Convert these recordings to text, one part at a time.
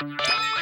Thank you.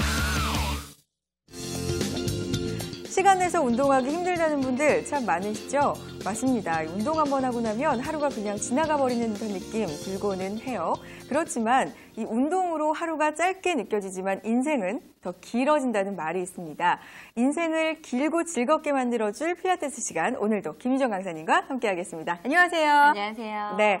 시간 내서 운동하기 힘들다는 분들 참 많으시죠? 맞습니다. 운동 한번 하고 나면 하루가 그냥 지나가 버리는 듯한 느낌 들고는 해요. 그렇지만 이 운동으로 하루가 짧게 느껴지지만 인생은 더 길어진다는 말이 있습니다. 인생을 길고 즐겁게 만들어줄 필라테스 시간 오늘도 김희정 강사님과 함께하겠습니다. 안녕하세요. 안녕하세요. 네.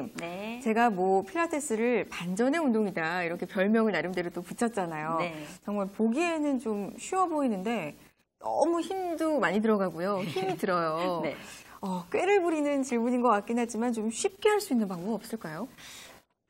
선생님, 네. 제가 뭐 필라테스를 반전의 운동이다 이렇게 별명을 나름대로 또 붙였잖아요. 네. 정말 보기에는 좀 쉬워 보이는데 너무 힘도 많이 들어가고요. 힘이 들어요. 네. 어, 꾀를 부리는 질문인 것 같긴 하지만 좀 쉽게 할 수 있는 방법 없을까요?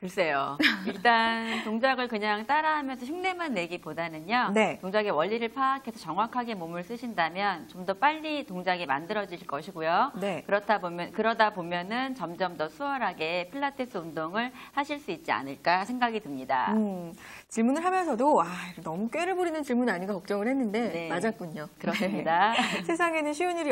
글쎄요. 일단 동작을 그냥 따라하면서 흉내만 내기보다는요. 네. 동작의 원리를 파악해서 정확하게 몸을 쓰신다면 좀 더 빨리 동작이 만들어질 것이고요. 네. 그렇다 보면 그러다 보면은 점점 더 수월하게 필라테스 운동을 하실 수 있지 않을까 생각이 듭니다. 음, 질문을 하면서도 아, 너무 꾀를 부리는 질문 아닌가 걱정을 했는데 네. 맞았군요. 그렇습니다. 네. 세상에는 쉬운 일이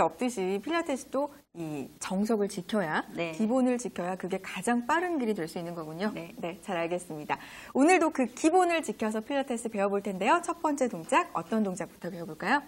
없듯이 필라테스도 이 정석을 지켜야 네. 기본을 지켜야 그게 가장 빠른 길이 될 수 있는 거군요. 네. 잘 알겠습니다. 오늘도 그 기본을 지켜서 필라테스 배워볼 텐데요. 첫 번째 동작 어떤 동작부터 배워볼까요?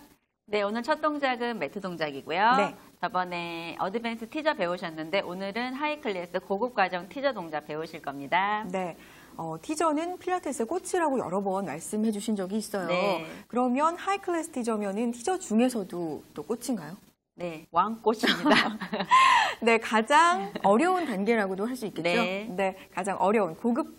네, 오늘 첫 동작은 매트 동작이고요. 네. 저번에 advance teaser 배우셨는데 오늘은 high class 고급 과정 티저 동작 배우실 겁니다. 네. 어, teaser는 필라테스의 꽃이라고 여러 번 말씀해 주신 적이 있어요. 네. 그러면 high class teaser면은 teaser 중에서도 또 꽃인가요? 네, 왕꽃입니다. 네, 가장 어려운 단계라고도 할 수 있겠죠? 네. 가장 어려운 고급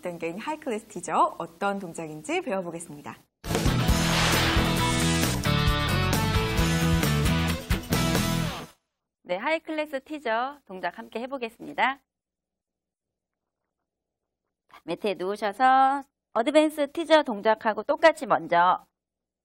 단계인 high class teaser 어떤 동작인지 배워보겠습니다. 네, high class teaser 동작 함께 해보겠습니다. 매트에 누우셔서 어드밴스 티저 동작하고 똑같이 먼저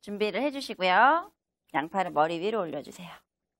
준비를 해주시고요. 양팔을 머리 위로 올려주세요.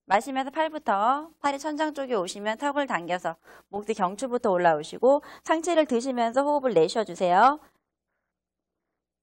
마시면서 팔부터 팔이 천장 쪽에 오시면 턱을 당겨서 목 뒤 경추부터 올라오시고 상체를 드시면서 호흡을 내쉬어주세요.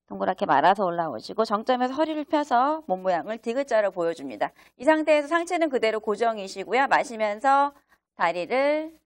동그랗게 말아서 올라오시고 정점에서 허리를 펴서 몸 모양을 디귿자로 보여줍니다. 이 상태에서 상체는 그대로 고정이시고요. 마시면서 다리를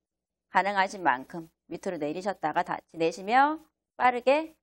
가능하신 만큼 밑으로 내리셨다가 다시 내쉬며 빠르게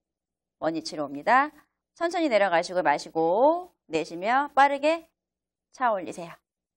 원위치로 옵니다. 천천히 내려가시고 마시고 내쉬며 빠르게 차 올리세요.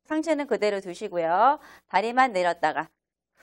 상체는 그대로 두시고요. 다리만 내렸다가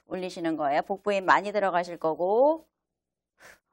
올리시는 거예요. 복부에 많이 들어가실 거고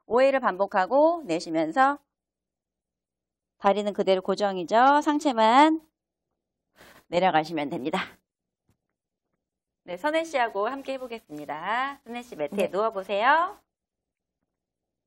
5회를 반복하고 내쉬면서 다리는 그대로 고정이죠. 상체만 내려가시면 됩니다. 네, 선혜 씨하고 함께 해보겠습니다. 선혜 씨 매트에 네. 누워보세요.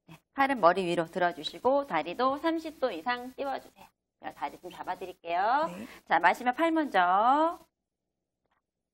네, 팔은 머리 위로 들어주시고 다리도 30도 이상 띄워주세요. 제가 다리 좀 잡아드릴게요. 네. 자, 마시면 팔 먼저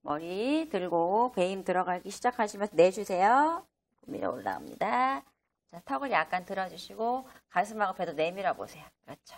머리 들고 배임 들어가기 시작하시면서 내주세요. 밀어 올라옵니다. 자, 턱을 약간 들어주시고 가슴하고 배도 내밀어 보세요. 그렇죠.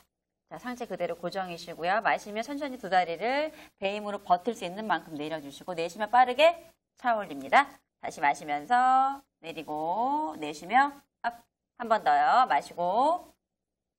자, 상체 그대로 고정이시고요. 마시면 천천히 두 다리를 배 힘으로 버틸 수 있는 만큼 내려주시고 내쉬면 빠르게 차 올립니다. 다시 마시면서 내리고 내쉬며 up. 한 번 더요. 마시고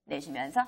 내쉬면서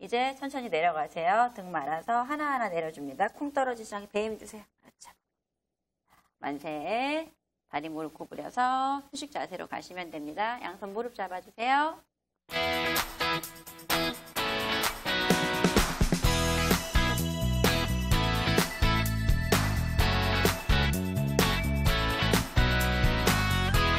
이제 천천히 내려가세요. 등 말아서 하나하나 내려줍니다. 쿵 떨어지지 않게 배 힘 주세요. 그렇죠. 만세. 다리 무릎 구부려서 휴식 자세로 가시면 됩니다. 양손 무릎 잡아주세요.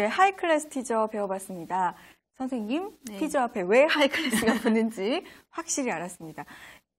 네, high class teaser 배워봤습니다. 선생님, 네. 티저 앞에 왜 high class가 붙는지 확실히 알았습니다.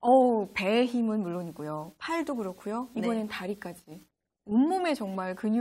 어우, 배의 힘은 물론이고요. 팔도 그렇고요. 이번엔 다리까지. 온몸에 정말 근육